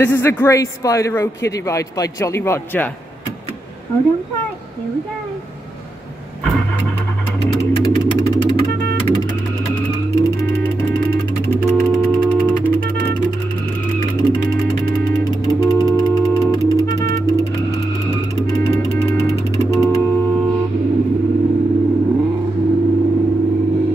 This is the Grey Spydero kiddie ride by Jolly Roger. Hold on tight. Here we go.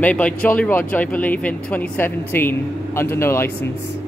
Made by Jolly Roger, I believe, in 2017, under no license.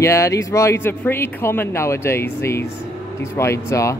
Yeah, these rides are pretty common nowadays, these, these rides are.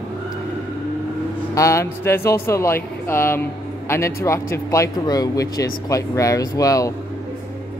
And there's also like um, an interactive biker which is quite rare as well.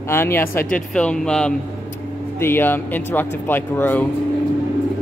And yes, I did film um, the um, interactive biker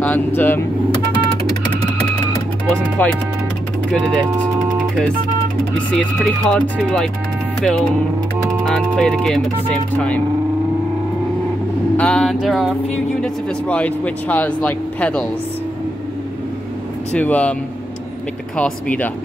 and um, wasn't quite good at it because you see it's pretty hard to like film and play the game at the same time. And there are a few units of this ride which has like pedals to um, make the car speed up.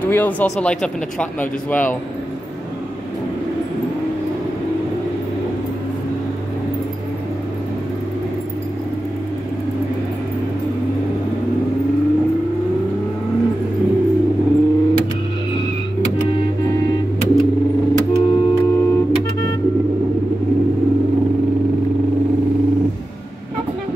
The wheels also light up in the track mode as well.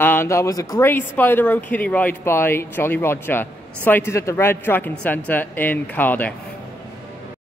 And that was a Grey Spydero ride by Jolly Roger, sighted at the Red Dragon Centre in Cardiff.